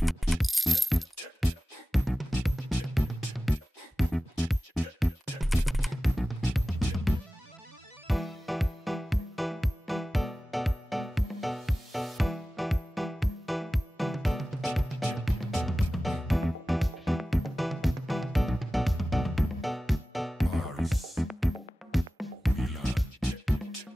Infinito.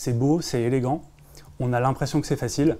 C'est beau, c'est élégant, on a l'impression que c'est facile,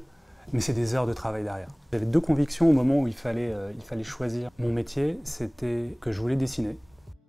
mais c'est des heures de travail derrière. J'avais deux convictions au moment où il fallait, euh, choisir mon métier, c'était que je voulais dessiner.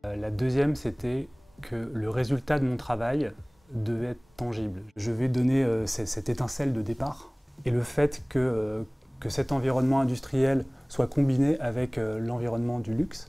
Euh, la deuxième, c'était que le résultat de mon travail devait être tangible. Je vais donner euh, cette étincelle de départ et le fait que, cet environnement industriel soit combiné avec l'environnement du luxe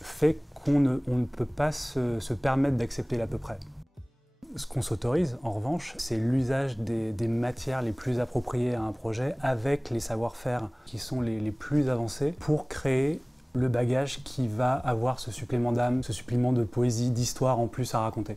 fait qu'on ne, on ne peut pas se, se permettre d'accepter l'à peu près. Ce qu'on s'autorise, en revanche, c'est l'usage des, matières les plus appropriées à un projet avec les savoir-faire qui sont les, plus avancés pour créer le bagage qui va avoir ce supplément d'âme, ce supplément de poésie, d'histoire en plus à raconter.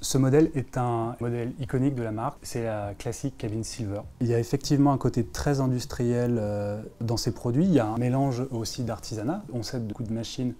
Ce modèle est un modèle iconique de la marque, c'est la classique Cabin Silver. Il y a effectivement un côté très industriel euh, dans ces produits, il y a un mélange aussi d'artisanat. On s'aide de de machine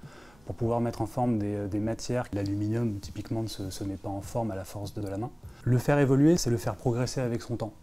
pour pouvoir mettre en forme des, des matières. L'aluminium, typiquement, ne se, met pas en forme à la force de, la main. Le faire évoluer, c'est le faire progresser avec son temps.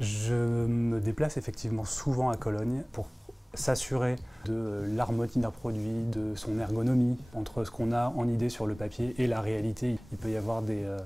Je me déplace effectivement souvent à Cologne pour s'assurer de l'harmonie d'un produit, de son ergonomie, entre ce qu'on a en idée sur le papier et la réalité. Il peut y avoir des, euh,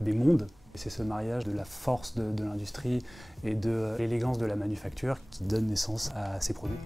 des mondes. C'est ce mariage de la force de, de l'industrie et de euh, l'élégance de la manufacture qui donne naissance à ces produits.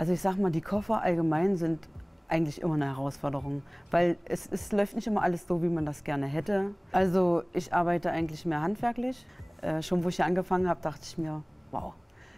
Also ich sag mal, die Koffer allgemein sind eigentlich immer eine Herausforderung, weil es, es läuft nicht immer alles so, wie man das gerne hätte. Also ich arbeite eigentlich mehr handwerklich. Äh, schon wo ich hier angefangen habe, dachte ich mir, wow,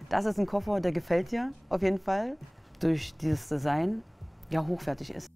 das ist ein Koffer, der gefällt dir auf jeden Fall durch dieses Design, ja hochwertig ist.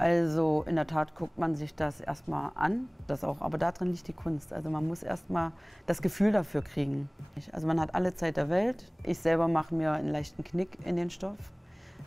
Also in der Tat guckt man sich das erstmal an, das auch, aber da drin liegt die Kunst. Also man muss erstmal das Gefühl dafür kriegen. Also man hat alle Zeit der Welt. Ich selber mache mir einen leichten Knick in den Stoff.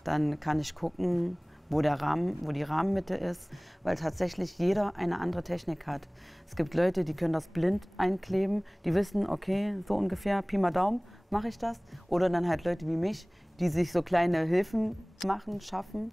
Dann kann ich gucken, wo, der Rahmen, wo die Rahmenmitte ist, weil tatsächlich jeder eine andere Technik hat. Es gibt Leute, die können das blind einkleben, die wissen, okay, so ungefähr, Pi mal Daumen, mache ich das. Oder dann halt Leute wie mich, die sich so kleine Hilfen machen, schaffen,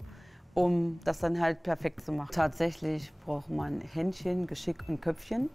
um das dann halt perfekt zu machen. Tatsächlich braucht man Händchen, Geschick und Köpfchen,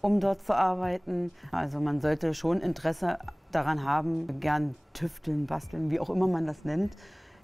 um dort zu arbeiten. Also man sollte schon Interesse daran haben, gern tüfteln, basteln, wie auch immer man das nennt,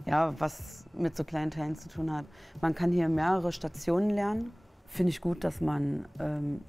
ja, was mit so kleinen Teilen zu tun hat. Man kann hier mehrere Stationen lernen. Finde ich gut, dass man ähm,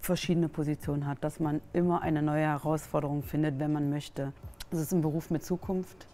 verschiedene Positionen hat, dass man immer eine neue Herausforderung findet, wenn man möchte. Es ist ein Beruf mit Zukunft.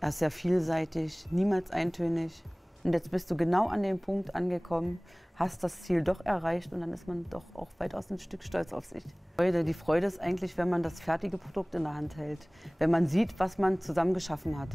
Er ist sehr vielseitig, niemals eintönig. Und jetzt bist du genau an dem Punkt angekommen, hast das Ziel doch erreicht und dann ist man doch auch weitaus ein Stück stolz auf sich. Die Freude ist eigentlich, wenn man das fertige Produkt in der Hand hält, wenn man sieht, was man zusammen geschaffen hat.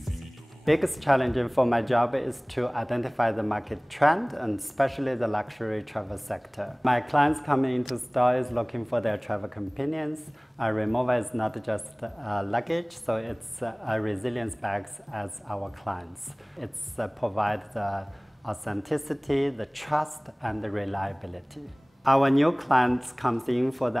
Biggest challenge for my job is to identify the market trend and especially the luxury travel sector. My clients coming into store is looking for their travel companions. A Rimowa is not just uh, luggage, so it's uh, a resilience bags as our clients. It's uh, provide the authenticity, the trust, and the reliability. Our new clients comes in for the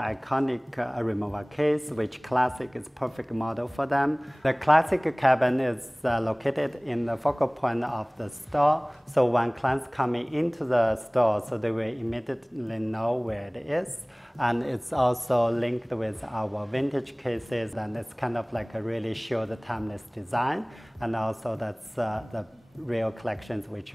iconic uh, Rimowa case, which classic is perfect model for them. The classic cabin is uh, located in the focal point of the store. So when clients coming into the store, so they will immediately know where it is. And it's also linked with our vintage cases, and it's kind of like a really show the timeless design. And also that's uh, the real collections which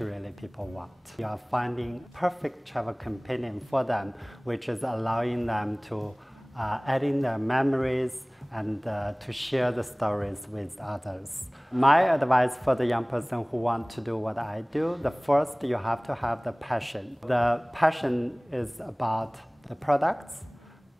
really people want. You are finding perfect travel companion for them, which is allowing them to uh, add in their memories and uh, to share the stories with others. My advice for the young person who want to do what I do, the first you have to have the passion. The passion is about the products,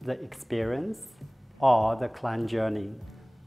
the experience, or the client journey.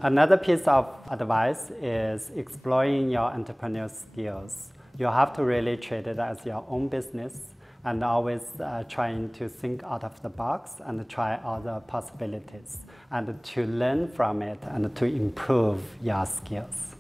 Another piece of advice is exploring your entrepreneurial skills. You have to really treat it as your own business and always uh, trying to think out of the box and try other possibilities and to learn from it and to improve your skills.